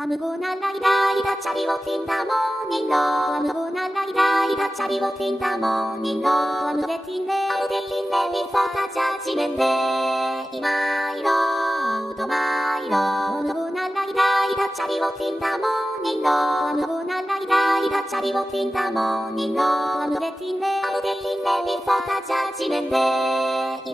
I'm gonna ride in the chariot in the morning Lord I'm gonna ride in the chariot in the morning Lord I'm getting ready I'm getting ready for the judgment day my Lord my Lord I'm gonna ride in the chariot in the morning Lord I'm gonna ride in the chariot in the morning Lord I'm getting ready I'm getting ready for the judgment day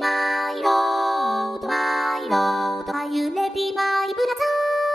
my Lord my Lord are you ready my brother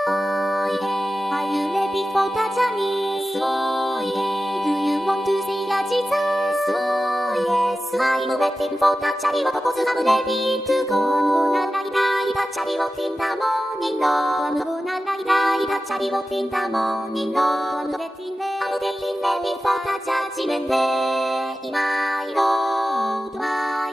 yes I'm waiting for the chariot 'cause I'm ready to go I'm gonna ride in the chariot in the morning I'm gonna ride in the chariot in the morning I'm getting ready I'm getting ready for the judgment day my Lord my Lord are you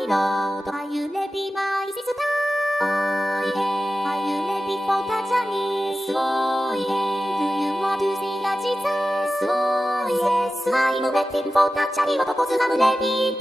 ready my sister oh yeah are you ready for the journey oh yeah do you want to see your Jesusスオイエスワイムウェッティングフォータチャリオトコスラムレディー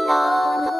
morning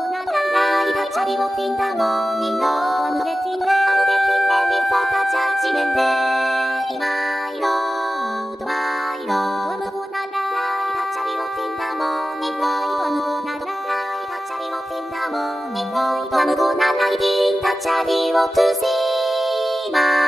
Riding the chariot to see my Lord From my home judgment day Riding the chariot to see my Lord I'm gonna ride the chariot in the morning Lord I'm gonna ride the chariot in the morning Lord I'm getting there I'm getting there before the judgment day 今色と舞色 I'm gonna ride the chariot in the morning Lord I'm gonna ride the chariot in the morning Lord I'm gonna ride in the chariot to see my